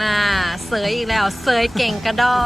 น่าเสยอีกแล้ว เสยเก่งกระดอ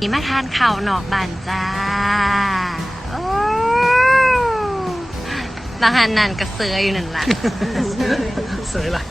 นี่มาทานข่าวนอกบ้านจ้าอ้บางฮันนันก็เสยอยู่นั่นแหละเสยหลาย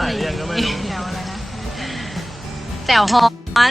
หายยังก็ไม่รู้แถวอะไรนะแจ่วฮอนอ่อ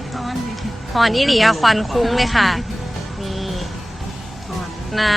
นครับอนดิฮอนนี่หลีอะควันคุ้งเลยค่ะ นี่ต้อนน่า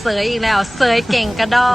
เสยอีกแล้ว เสยเก่งกระดอ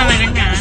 อะไรนักหนา